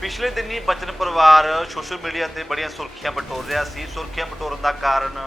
ਪਿਛਲੇ ਦਿਨੀ ਬਚਨ ਪਰਿਵਾਰ ਸੋਸ਼ਲ ਮੀਡੀਆ ਤੇ ਬੜੀਆਂ ਸੁਰਖੀਆਂ ਬਟੋਰ ਰਿਹਾ ਸੀ। ਸੁਰਖੀਆਂ ਬਟੋਰਨ ਦਾ ਕਾਰਨ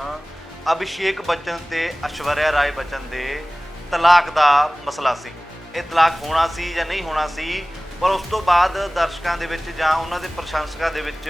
ਅਭਿਸ਼ੇਕ ਬੱਚਨ ਤੇ ਅਸ਼ਵਰਿਆ ਰਾਏ ਬੱਚਨ ਦੇ ਤਲਾਕ ਦਾ ਮਸਲਾ ਸੀ। ਇਹ ਤਲਾਕ ਹੋਣਾ ਸੀ ਜਾਂ ਨਹੀਂ ਹੋਣਾ ਸੀ, ਪਰ ਉਸ ਤੋਂ ਬਾਅਦ ਦਰਸ਼ਕਾਂ ਦੇ ਵਿੱਚ ਜਾਂ ਉਹਨਾਂ ਦੇ ਪ੍ਰਸ਼ੰਸਕਾਂ ਦੇ ਵਿੱਚ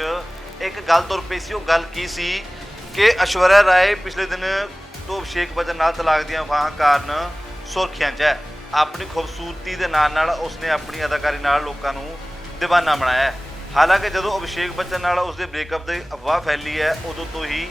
ਇੱਕ ਗੱਲ ਤੁਰ ਪਈ ਸੀ। ਉਹ ਗੱਲ ਕੀ ਸੀ ਕਿ ਐਸ਼ਵਰਿਆ ਰਾਏ ਪਿਛਲੇ ਦਿਨ ਤੋਂ ਅਭਿਸ਼ੇਕ ਬੱਚਨ ਨਾਲ ਤਲਾਕ ਦੀਆਂ ਅਫਵਾਹਾਂ ਕਾਰਨ ਸੁਰਖੀਆਂ 'ਚ ਹੈ। ਆਪਣੀ ਖੂਬਸੂਰਤੀ ਦੇ ਨਾਲ ਨਾਲ ਉਸਨੇ ਆਪਣੀ ਅਦਾਕਾਰੀ ਨਾਲ ਲੋਕਾਂ ਨੂੰ دیਵਾਨਾ ਬਣਾਇਆ ਹੈ। ਹਾਲਾਂਕਿ ਜਦੋਂ ਅਭਿਸ਼ੇਕ ਬੱਚਨ ਨਾਲ ਉਸਦੇ ਬ੍ਰੇਕਅਪ ਦੀ ਅਫਵਾਹ ਫੈਲੀ ਹੈ ਉਦੋਂ ਤੋਂ ਹੀ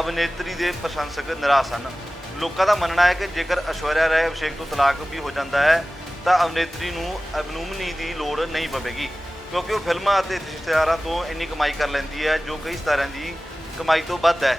ਅਭਿਨੇਤਰੀ ਦੇ ਪ੍ਰਸ਼ੰਸਕ ਨਿਰਾਸ਼ ਹਨ ਲੋਕਾਂ ਦਾ ਮੰਨਣਾ ਹੈ ਕਿ ਜੇਕਰ ਐਸ਼ਵਰਿਆ ਰਾਏ ਅਭਿਸ਼ੇਕ ਤੋਂ ਤਲਾਕ ਵੀ ਹੋ ਜਾਂਦਾ ਹੈ ਤਾਂ ਅਭਿਨੇਤਰੀ ਨੂੰ ਅਭਿਨੂਮਨੀ ਦੀ ਲੋੜ ਨਹੀਂ ਪਵੇਗੀ ਕਿਉਂਕਿ ਉਹ ਫਿਲਮਾਂ ਅਤੇ ਇਸ਼ਤਿਹਾਰਾਂ ਤੋਂ ਇੰਨੀ ਕਮਾਈ ਕਰ ਲੈਂਦੀ ਹੈ ਜੋ ਕਈ ਸਤਾਰਿਆਂ ਦੀ ਕਮਾਈ ਤੋਂ ਵੱਧ ਹੈ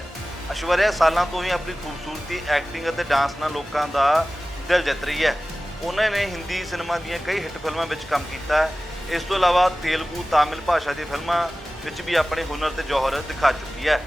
ਐਸ਼ਵਰਿਆ ਸਾਲਾਂ ਤੋਂ ਹੀ ਆਪਣੀ ਖੂਬਸੂਰਤੀ ਐਕਟਿੰਗ ਅਤੇ ਡਾਂਸ ਨਾਲ ਲੋਕਾਂ ਦਾ ਦਿਲ ਜਿੱਤ ਰਹੀ ਹੈ ਉਹਨਾਂ ਨੇ ਹਿੰਦੀ ਸਿਨੇਮਾ ਦੀਆਂ ਕਈ ਹਿੱਟ ਫਿਲਮਾਂ ਵਿੱਚ ਕੰਮ ਕੀਤਾ ਇਸ ਤੋਂ ਇਲਾਵਾ ਤੇਲਗੂ ਤਾਮਿਲ ਭਾਸ਼ਾ ਦੀਆਂ ਫਿਲਮਾਂ ਵਿੱਚ ਵੀ ਆਪਣੇ ਹੁਨਰ ਤੇ ਜੌਹਰ ਦਿਖਾ ਚੁੱਕੀ ਹੈ।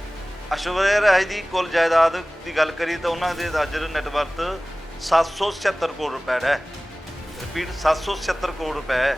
ਐਸ਼ਵਰਿਆ ਰਾਏ ਦੀ ਕੁੱਲ ਜਾਇਦਾਦ ਦੀ ਗੱਲ ਕਰੀ ਤਾਂ ਉਹਨਾਂ ਦੇ ਹਾਜ਼ਰ ਨੈਟਵਰਥ 776 ਕਰੋੜ ਰੁਪਏ ਦਾ ਹੈ ਰਿਪੀਟ 776 ਕਰੋੜ ਰੁਪਏ ਹੈ।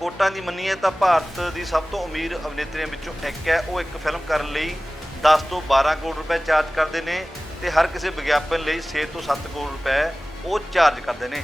ਕੋਟਾਂ ਦੀ ਮੰਨੀਏ ਤਾਂ ਭਾਰਤ ਦੀ ਸਭ ਤੋਂ ਅਮੀਰ ਅਭਿਨੇਤਰੀਆਂ ਵਿੱਚੋਂ ਇੱਕ ਹੈ। ਉਹ ਇੱਕ ਫਿਲਮ ਕਰਨ ਲਈ 10 ਤੋਂ 12 ਕਰੋੜ ਰੁਪਏ ਚਾਰਜ ਕਰਦੇ ਨੇ ਤੇ ਹਰ ਕਿਸੇ ਵਿਗਿਆਪਨ ਲਈ 6 ਤੋਂ 7 ਕਰੋੜ ਰੁਪਏ ਉਹ ਚਾਰਜ ਕਰਦੇ ਨੇ।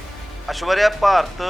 ਐਸ਼ਵਰਿਆ ਭਾਰਤ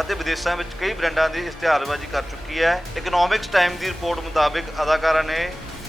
ਅਤੇ ਵਿਦੇਸ਼ਾਂ ਵਿੱਚ ਕਈ ਬ੍ਰਾਂਡਾਂ ਦੀ ਇਸ਼ਤਿਹਾਰਬਾਜ਼ੀ ਕਰ ਚੁੱਕੀ ਹੈ। ਇਕਨੋਮਿਕਸ ਟਾਈਮ ਦੀ ਰਿਪੋਰਟ ਮੁਤਾਬਕ ਅਦਾਕਾਰਾ ਨੇ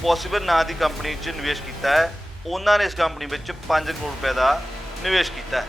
ਪੋਸੀਬਲ ਨਾਂ ਦੀ ਕੰਪਨੀ 'ਚ ਨਿਵੇਸ਼ ਕੀਤਾ ਹੈ। ਉਹਨਾਂ ਨੇ ਇਸ ਕੰਪਨੀ ਵਿੱਚ 5 ਕਰੋੜ ਰੁਪਏ ਦਾ ਨਿਵੇਸ਼ ਕੀਤਾ ਹੈ।